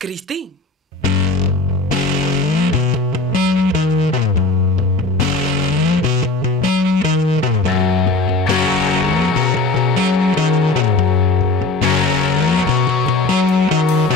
Christine.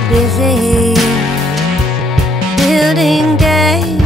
busy building David.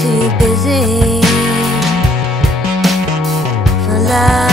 Too busy for love.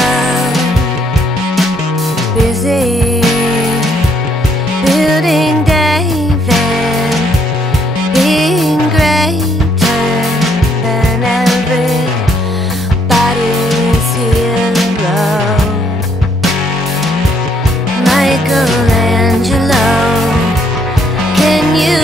Can you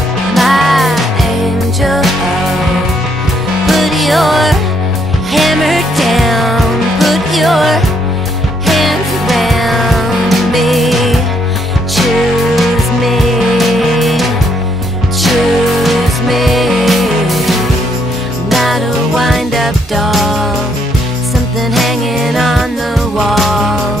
hanging on the wall.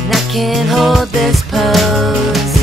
And I can't hold this pose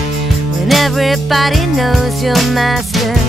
when everybody knows you're master.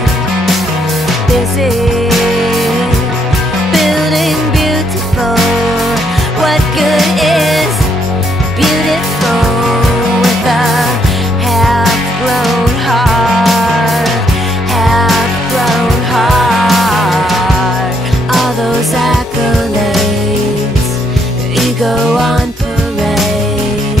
On parade.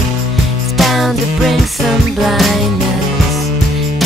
It's bound to bring some blindness.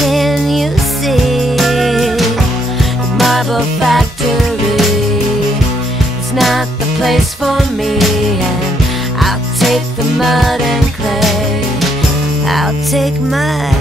Can you see the marble factory? It's not the place for me, and I'll take the mud and clay. I'll take mud